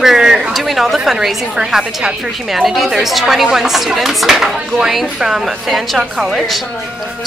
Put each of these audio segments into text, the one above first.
We're doing all the fundraising for Habitat for Humanity. There's 21 students going from Fanshawe College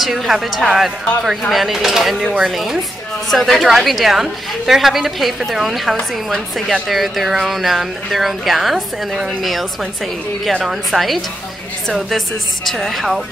to Habitat for Humanity in New Orleans. So they're driving down. They're having to pay for their own housing once they get their their own um, their own gas and their own meals once they get on site. So this is to help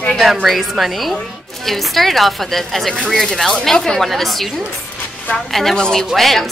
them raise money. It was started off with a, as a career development for one of the students, and then when we went,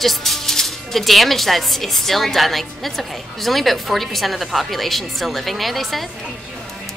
just the damage that's is still done. Like that's okay. There's only about forty percent of the population still living there. They said,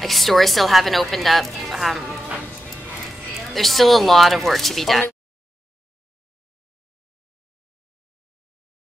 like stores still haven't opened up. Um, there's still a lot of work to be done.